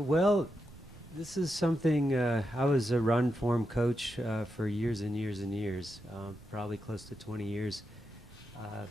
well, this is something uh, I was a run form coach uh, for years and years and years, um, probably close to 20 years. Uh,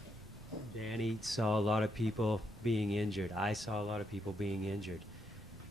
Danny saw a lot of people being injured. I saw a lot of people being injured.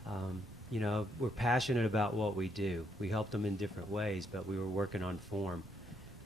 Um, you know, we're passionate about what we do. We help them in different ways, but we were working on form.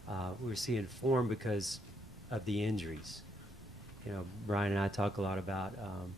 Uh, we were seeing form because of the injuries. You know, Brian and I talk a lot about um,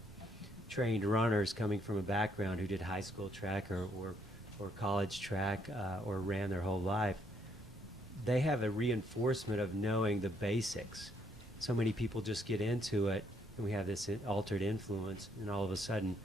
trained runners coming from a background who did high school track or, or, or college track uh, or ran their whole life. They have a reinforcement of knowing the basics. So many people just get into it, and we have this altered influence, and all of a sudden,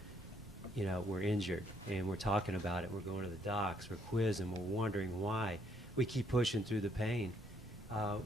you know, we're injured and we're talking about it. We're going to the docs, we're quizzing, we're wondering why. We keep pushing through the pain. Uh,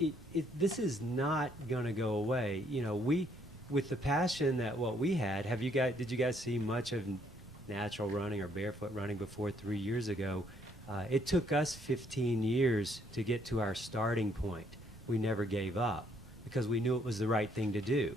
it, it, this is not going to go away. You know, we, with the passion that what we had, have you guys, did you guys see much of natural running or barefoot running before three years ago? Uh, it took us 15 years to get to our starting point. We never gave up because we knew it was the right thing to do.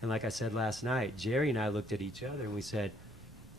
And like I said last night, Jerry and I looked at each other and we said,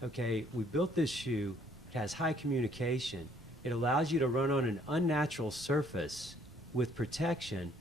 okay, we built this shoe. It has high communication. It allows you to run on an unnatural surface with protection,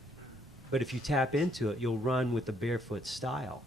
but if you tap into it, you'll run with the barefoot style.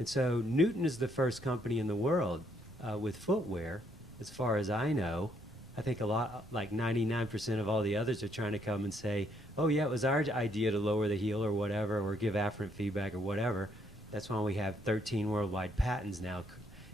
And so Newton is the first company in the world uh, with footwear, as far as I know. I think a lot, like 99% of all the others are trying to come and say, oh, yeah, it was our idea to lower the heel or whatever, or give afferent feedback or whatever. That's why we have 13 worldwide patents now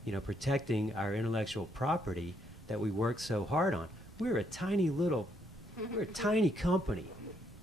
you know, protecting our intellectual property that we work so hard on. We're a tiny little, we're a tiny company.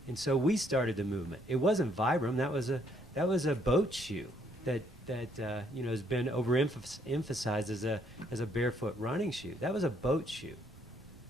And so we started the movement. It wasn't Vibram. That was a, that was a boat shoe that, that uh, you know, has been overemphasized as a, as a barefoot running shoe. That was a boat shoe.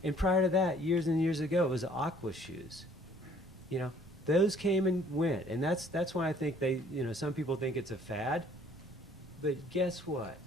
And prior to that, years and years ago, it was aqua shoes. You know, those came and went. And that's, that's why I think they, you know, some people think it's a fad. But guess what?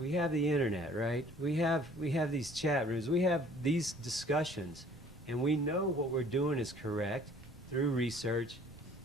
we have the internet, right? We have we have these chat rooms. We have these discussions, and we know what we're doing is correct through research,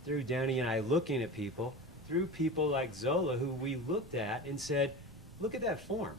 through Danny and I looking at people, through people like Zola who we looked at and said, "Look at that form."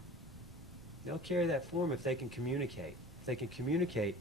They'll carry that form if they can communicate. If they can communicate,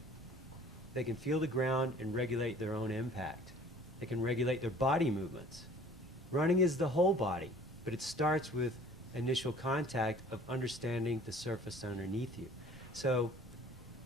they can feel the ground and regulate their own impact. They can regulate their body movements. Running is the whole body, but it starts with initial contact of understanding the surface underneath you. So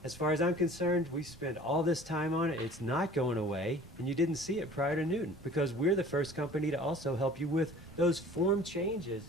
as far as I'm concerned, we spent all this time on it. It's not going away, and you didn't see it prior to Newton because we're the first company to also help you with those form changes.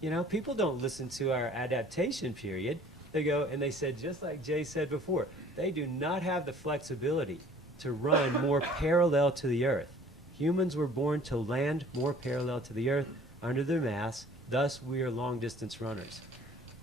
You know, people don't listen to our adaptation period. They go and they said, just like Jay said before, they do not have the flexibility to run more parallel to the earth. Humans were born to land more parallel to the earth under their mass Thus, we are long distance runners.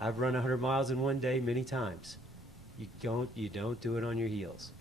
I've run 100 miles in one day many times. You don't, you don't do it on your heels.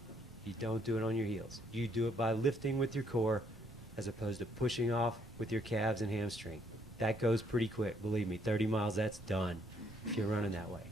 You don't do it on your heels. You do it by lifting with your core as opposed to pushing off with your calves and hamstring. That goes pretty quick, believe me. 30 miles, that's done if you're running that way.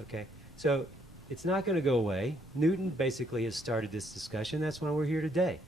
Okay? So it's not going to go away. Newton basically has started this discussion. That's why we're here today.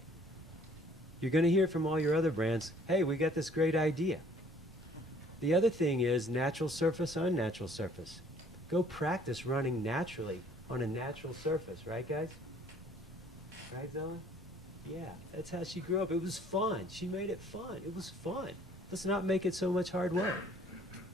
You're going to hear from all your other brands, hey, we got this great idea. The other thing is natural surface, unnatural surface. Go practice running naturally on a natural surface, right, guys? Right, Zola? Yeah, that's how she grew up. It was fun. She made it fun. It was fun. Let's not make it so much hard work.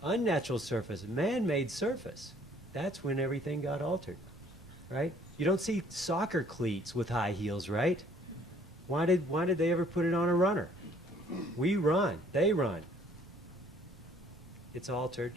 Unnatural surface, man-made surface. That's when everything got altered, right? You don't see soccer cleats with high heels, right? Why did why did they ever put it on a runner? We run, they run it's altered.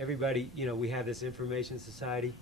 Everybody, you know, we have this information society.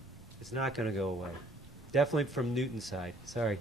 It's not going to go away. Definitely from Newton's side. Sorry.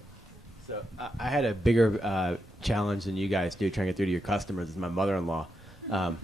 So I had a bigger uh, challenge than you guys do trying to get through to your customers. Is my mother-in-law. Um,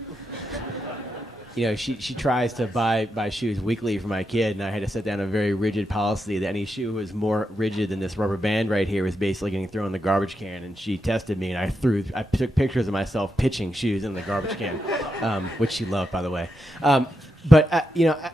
you know, she, she tries to buy, buy shoes weekly for my kid, and I had to set down a very rigid policy that any shoe was more rigid than this rubber band right here was basically getting thrown in the garbage can. And she tested me, and I threw, I took pictures of myself pitching shoes in the garbage can, um, which she loved, by the way. Um, but uh, you know, uh,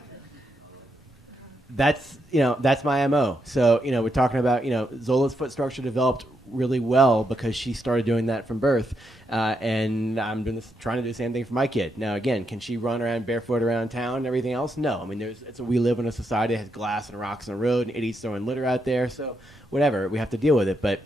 that's you know that's my mo. So you know, we're talking about you know Zola's foot structure developed really well because she started doing that from birth, uh, and I'm doing this, trying to do the same thing for my kid. Now, again, can she run around barefoot around town and everything else? No. I mean, there's we live in a society that has glass and rocks on the road and idiots throwing litter out there. So whatever, we have to deal with it. But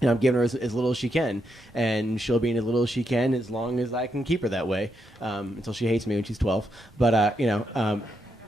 you know, I'm giving her as, as, little as she can, and she'll be in as little as she can as long as I can keep her that way um, until she hates me when she's 12. But uh, you know. Um,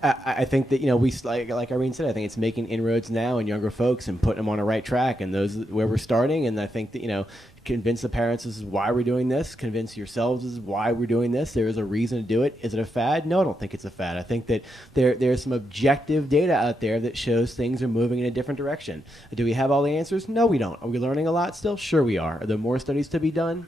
I, I think that you know we like like Irene said. I think it's making inroads now in younger folks and putting them on a right track, and those where we're starting. And I think that you know convince the parents this is why we're doing this. Convince yourselves this is why we're doing this. There is a reason to do it. Is it a fad? No, I don't think it's a fad. I think that there there's some objective data out there that shows things are moving in a different direction. Do we have all the answers? No, we don't. Are we learning a lot still? Sure, we are. Are there more studies to be done?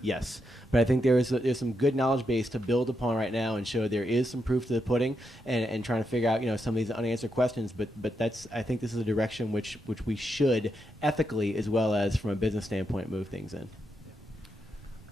Yes. But I think there is a, there's some good knowledge base to build upon right now and show there is some proof to the pudding and, and trying to figure out you know some of these unanswered questions. But but that's I think this is a direction which which we should ethically as well as from a business standpoint move things in.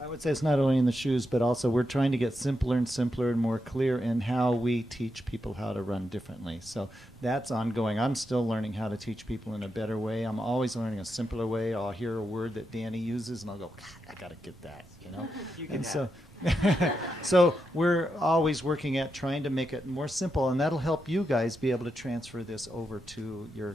I would say it's not only in the shoes, but also we're trying to get simpler and simpler and more clear in how we teach people how to run differently. So that's ongoing. I'm still learning how to teach people in a better way. I'm always learning a simpler way. I'll hear a word that Danny uses, and I'll go, God, I got to get that, you know. You and so, so we're always working at trying to make it more simple, and that'll help you guys be able to transfer this over to your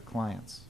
clients.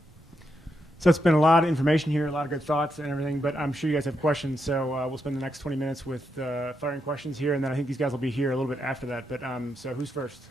So it's been a lot of information here, a lot of good thoughts and everything, but I'm sure you guys have questions. So uh, we'll spend the next 20 minutes with uh, firing questions here, and then I think these guys will be here a little bit after that. But um, so who's first?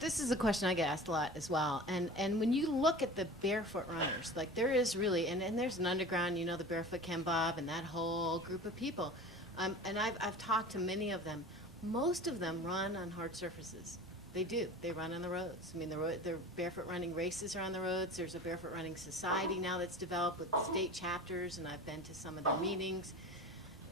This is a question I get asked a lot as well. And and when you look at the barefoot runners, like there is really, and, and there's an underground, you know, the Barefoot Ken Bob and that whole group of people. Um, and I've, I've talked to many of them. Most of them run on hard surfaces. They do. They run on the roads. I mean, the, road, the barefoot running races are on the roads. There's a barefoot running society now that's developed with state chapters, and I've been to some of their meetings.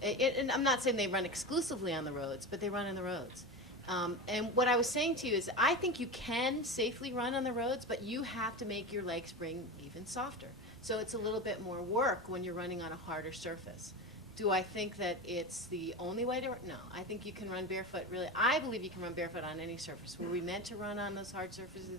It, and I'm not saying they run exclusively on the roads, but they run on the roads. Um, and what I was saying to you is, I think you can safely run on the roads, but you have to make your leg spring even softer. So it's a little bit more work when you're running on a harder surface. Do I think that it's the only way to? No, I think you can run barefoot. Really, I believe you can run barefoot on any surface. Were we meant to run on those hard surfaces?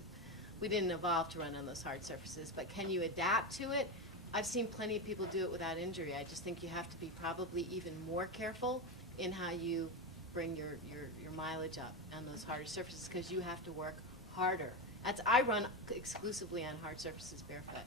We didn't evolve to run on those hard surfaces, but can you adapt to it? I've seen plenty of people do it without injury. I just think you have to be probably even more careful in how you bring your, your, your mileage up on those harder surfaces because you have to work harder. That's, I run exclusively on hard surfaces barefoot,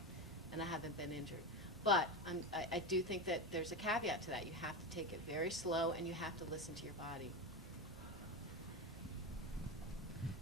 and I haven't been injured. But I, I do think that there's a caveat to that. You have to take it very slow, and you have to listen to your body.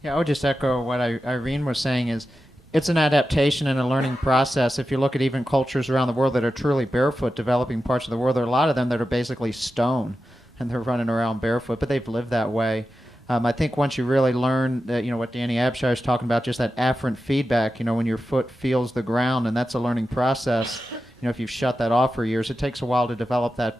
Yeah, I would just echo what I, Irene was saying is it's an adaptation and a learning process. If you look at even cultures around the world that are truly barefoot, developing parts of the world, there are a lot of them that are basically stone and they're running around barefoot, but they've lived that way. Um, I think once you really learn that, you know, what Danny Abshire is talking about, just that afferent feedback, you know, when your foot feels the ground, and that's a learning process. You know, if you've shut that off for years, it takes a while to develop that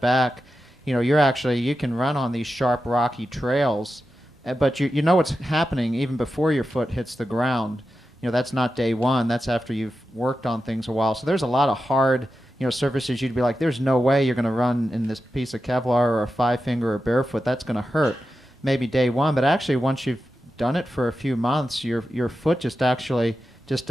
back. You know, you're actually, you can run on these sharp, rocky trails, eh, but you, you know what's happening even before your foot hits the ground. You know, that's not day one, that's after you've worked on things a while. So there's a lot of hard, you know surfaces you'd be like, there's no way you're going to run in this piece of Kevlar or a five finger or barefoot. That's going to hurt. Maybe day one, but actually once you've done it for a few months, your your foot just actually just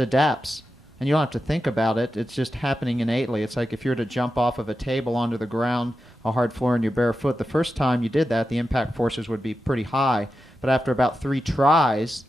adapts, and you don't have to think about it. It's just happening innately. It's like if you were to jump off of a table onto the ground, a hard floor, in your bare foot. The first time you did that, the impact forces would be pretty high, but after about three tries,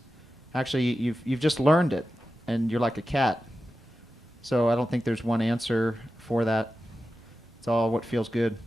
actually you've you've just learned it, and you're like a cat So I don't think there's one answer for that. It's all what feels good.